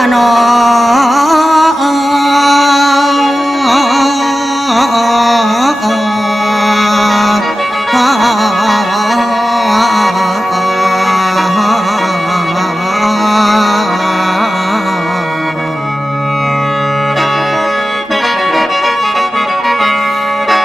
ละนอ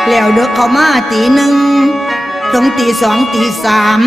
แล้วเด็กเขามาตีหนึ่งตรงตีสองตีสาม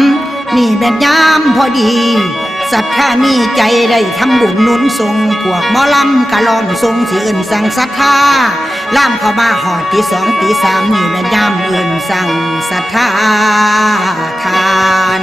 นี่แม่นยามพอดี ศรัทธามีใจได้ทำบุญนุนทรงพวกหมอลำกะลองทรงสิเอื่นสั่งศรัทธาล่ามเข้ามาหอดตีสองตีสามนี่แม่นยามอื่นสั่งศรัทธาทาน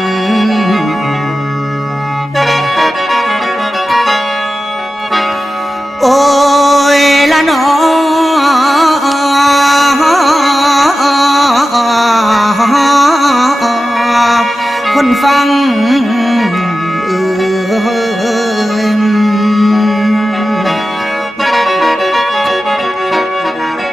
โอ้ยละนอคนฟัง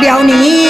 เดี๋ยวนี้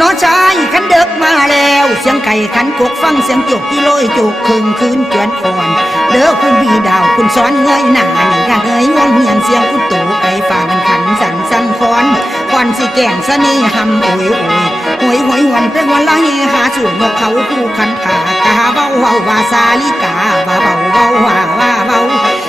น้อชายขันเด็กมาแล้ว เสียงไก่ขันกกฟังเสียงจกกี่โลยจุกคืนคืนจวนก่อนเด้อคุณพี่ดาวคุณซ้อนเงยหน้าหนึ่งกะเงยง่วงเหียนเสียงกุดตู่ไก่ฝ่ามันขันสันสันคอนคอนสิแก่งสนีหำโอยโอยหวยหวยหวนเป็นวันละเฮหาสูตรนกเขาคู่คันขากาเบาเบาวาซาลิกาว่าเบาเบาว่าว่าเบา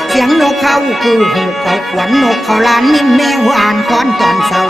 เสียงนกเขาคู่หูเขาขวัญนกเขาลานนิ่มแมวอ่านคอนตอนเศร้า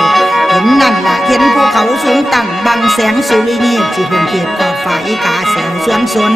แสงสุรินีที่หุ่นเขียดขอบฝ่ายกาแสงสวนสน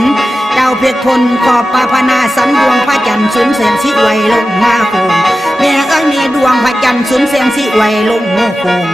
ดาวเพชรพลขอบปาพนาสันดวงพระจันทร์สุนแสงสิไวลงมาโคงแม่เอ้ยม่ดวงพระจันทร์สุนแสงสิไวลงโมโคง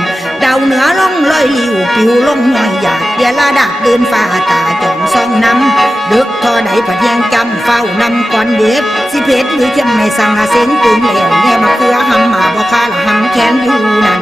ดาวเหนือล่องลอยลิวปิวลงหน่อยหยาดเดียละดักเดินฟ้าตาจองซองน้ำเดึกทอใดผัดเทียงจำเฝ้านำก่อนเด็บสิเพชรหรือเข้มในสังหาเสียงตึงเหลวเนี่ยมาเคือหำมาบ่คาละหำแขนอยู่นั่น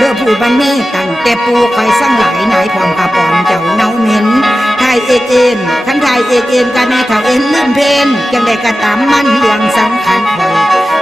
เลือผู้บันนี้ตั้งแต่ปูคอยสั่งหลายนายพรกระปอนเจ้าเนาเหม็นไทยเอกเอ็นขันไทยเอกเอ็นกันแม่เท่าเอ็นลืมเพนจังได้กระตามมันเรื่องสำคัญคอย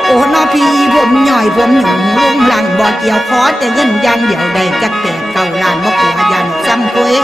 โอ้นอพี่ผมหน่อยผมหนุ่มลุงหลังบ่อเกี่ยวคอแต่เงินยังเดียวได้จักแปดเก้าลานบ่กลัวยันซ้ำคุย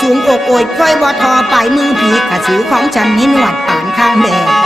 สูงอกโอยค่อยบ่ทอปลายมือผีกระสือของฉันนี่หนวดป่านข้างแดง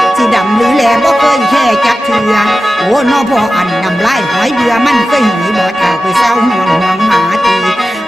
หรือแหลบ่เคยแค่จักเทือโอ้นอพออันนำลายหอยเบือมันเคยหนีบ่จาไปเศร้าห่วงห่วงหาตี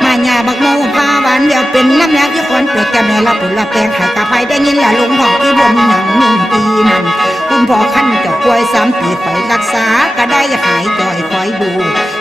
มาญาบักโมพาหวานเดียวเป็นน้ำยาที่คนเปิดกันแม่ละปุ่นละแปลงขายกะไพได้ยินละลงของที่ผมหนังหนึ่งปีนั่นคุณพ่อขั้นจ้าป่วยสามปีคอยรักษาก็ได้หายจ่อยคอยดู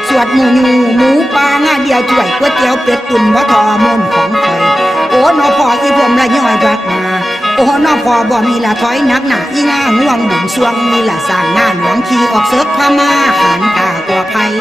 สวดหมูยูหมูปลางาเดียวช่วยก๋วยเตี๋ยวเป็ดตุนว่าทอมนของคอยโอ้นอพออีผมละย่อยบักมา พอบ่มีละถอยนักหนาอีง่าง่วงบุญสวงมีละสร้างหน้าหลวงขี่ออกเสิร์ฟพม่าหานกากว่าภัย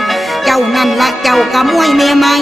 เจ้านั่นละเจ้ากะมวยแม่ไม่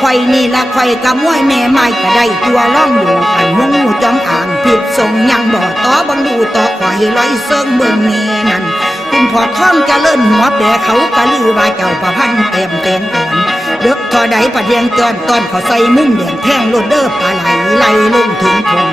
ข่อยนี่ละข่อยกะมวยแม่ไม่ก็ได้ตัวล่องอยู่อันหูจอมอ่างผิดทรงยังบ่ต่อบังดูต่อข่อยร้อยเซิงเบิ่งแน่นั่นคุณพอท่องจะเลิ่นหัวแปรเขากะลือว่าเจ้าประพันเต็มเต็มก่อนเด็กทอใดปะเทียงจอนตอนเขาใส่มุ้งแดงแท่งโลดเด้อปลาไหลไหลลงถึงพง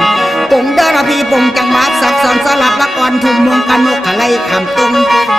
ปง ระพีปงจังหวัดสับสนสลับละก่อนทุ่มมงกันนกอะไรคำตรง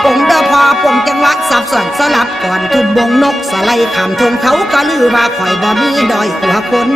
ปงเดอพอปงจังหวัดสับสนสลับก่อนทุ่มบงนกสไลคำทงเขาก็ลือว่าข่อยบ่มีดอยหัวคน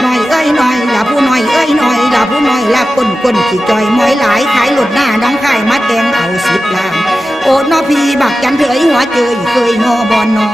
หน่อยเอ้ยหน่อยละผู้หน่อยเอ้ยหน่อยละผู้หน่อยละก้นก้นขี้จอยมอยหลายขายหลดหน้าน้องขายมาแตงเอาสิบล้านโอ้นอพีบักจันเถยหัวเจยเคยงอบอนอ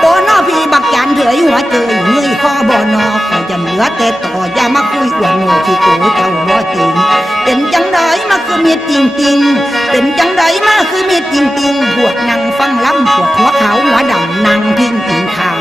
โอ้นอพีบัก เถยหัวเจยเงยข้อบอนอขอจะเหลือแต่ต่ออย่ามาคุยอวดโง่ที่โกเจ้าบ่จริงเป็นจังไดมาคือเมียจริงจริงเป็นจังไดมาคือเมียจริงจริงๆพวกนางฟังล้ำพวกหัวขาวหัวดำนางพิงพิงทาง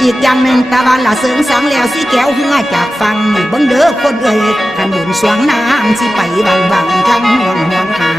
อีกอย่างหนึ่งตาบานละเสริงสังแล้วสิแก้วหัวจากฟังนี่เบิ่งเด้อคนเอ่ยขันบุญสวงนางสิไปบังบังทั้งห่วงห่วงหา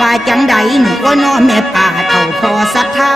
ว่าจังใดนี่ก็นอแม่ป่าเต่าพอศรัทธา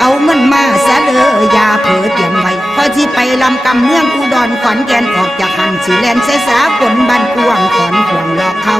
เอามันมาเสยเด้ออย่าเผลอเตรียมไว พอที่ไปลำกำเมืองอุดรขอนแก่นออกจากหันสีแลนเสสาฝนบันกวงขอนขวงหลอกเขา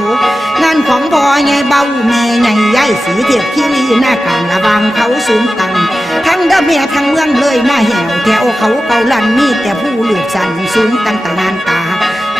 งานของพ่อใหญ่เบาแม่ใหญ่ย่ายสีเทียบขี้ลีหน้าการระวังเขาสูงตังทั้งเด้อเมียทั้งเมืองเลยหน้าแหวแถวเขาเกาลันมีแต่ผู้เหลือสันสูงตั้งแต่งานตา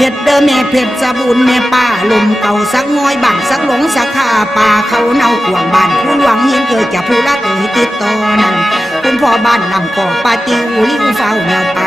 เผ็ดเด้อแม่เผ็ดสะบุญแม่ป้าลมเก่าสักงอยบ้านสักหลงสักขาป่าเขาเน่าขวางบ้านผู้หวังเห็นเกิดจากผู้ละเอ่ยติดต่อนั้นคุณพ่อบ้านนำก่อปาติวลิวเฝ้าแนวไป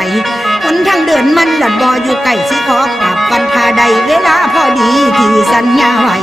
คนทางเดินมันหลัดบออยู่ไก่สิขอกลับกันพาใดเวลาพอดีที่สัญญาไว้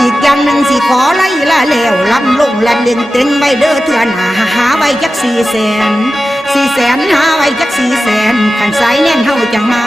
อีกอย่างหนึ่งสิขอไล่ละแล้วลำลงละเล่งเต็งไว้เด้อเถื่อหนาหาไว้จักสี่แสนสี่แสนหาไว้จักสี่แสนขันสายแน่นเฮาจังมา